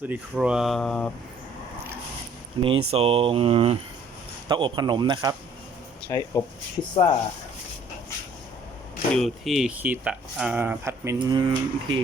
สวัสดีครับวันนี้ส่งเตาอบขนมนะครับ ใช้อบพิซซ่า อยู่ที่คีตะอาพัตเมนที่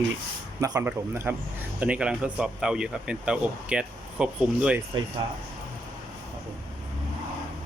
นครปฐมนะครับ ตอนนี้กำลังทดสอบเตาอยู่ครับ เป็นเตาอบแก๊สควบคุมด้วยไฟฟ้า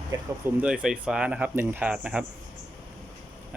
แก๊สควบคุมด้วยไฟฟ้านะครับหนึ่งถาดนะครับ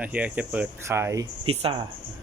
เฮียจะเปิดขายพิซซ่า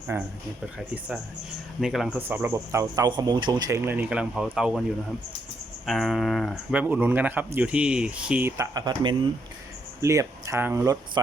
อ่าเฮียเปิดขายพิซซ่า นี่กำลังทดสอบระบบเตา เตาขโมงชงเชงเลยนี่กำลังเผาเตากันอยู่นะครับ อ่า แวะมาอุดหนุนกันนะครับ อยู่ที่คีตะอพาร์ตเมนต์เรียบทางรถไฟ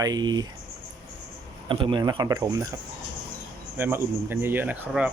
อำเภอเมืองนครปฐมนะครับ แวะมาอุดหนุนกันเยอะๆนะครับ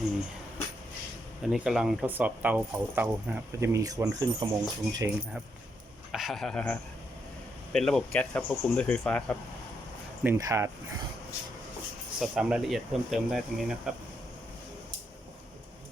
นี่ตอนนี้กำลังทดสอบเตาเผาเตานะครับ ก็จะมีควันขึ้นขโมงชงเชงนะครับอ่า เป็นระบบแก๊สครับควบคุมด้วยไฟฟ้าครับหนึ่งถาด สอบถามรายละเอียดเพิ่มเติมได้ตรงนี้นะครับ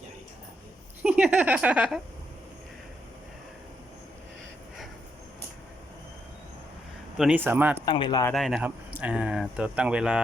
ใหญ่ขนาดนี้ตัวนี้สามารถตั้งเวลาได้นะครับ อ่า ตัวตั้งเวลา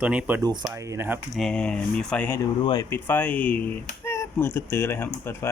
ตัวนี้เปิดดูไฟนะครับนี่มีไฟให้ดูด้วย ปิดไฟมือตื้อๆเลยครับ เปิดไฟ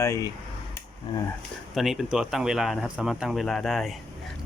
อ่า ตัวนี้เป็นตัวตั้งเวลานะครับ สามารถตั้งเวลาได้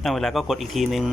ตั้งเวลาก็กดอีกทีหนึ่ง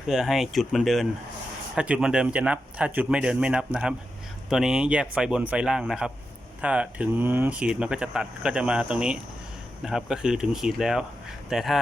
เพื่อให้จุดมันเดิน ถ้าจุดมันเดินมันจะนับ ถ้าจุดไม่เดินไม่นับนะครับ ตัวนี้แยกไฟบนไฟล่างนะครับ ถ้าถึงขีดมันก็จะตัดก็จะมาตรงนี้นะครับ ก็คือถึงขีดแล้ว แต่ถ้า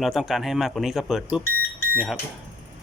เราต้องการให้มากกว่านี้ก็เปิดปุ๊บเนี่ยครับ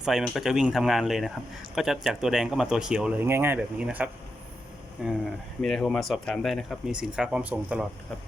ไฟมันก็จะวิ่งทำงานเลยนะครับ ก็จะจากตัวแดงก็มาตัวเขียวเลยง่าย ๆ แบบนี้นะครับมีอะไรโทรมาสอบถามได้นะครับ มีสินค้าพร้อมส่งตลอดครับ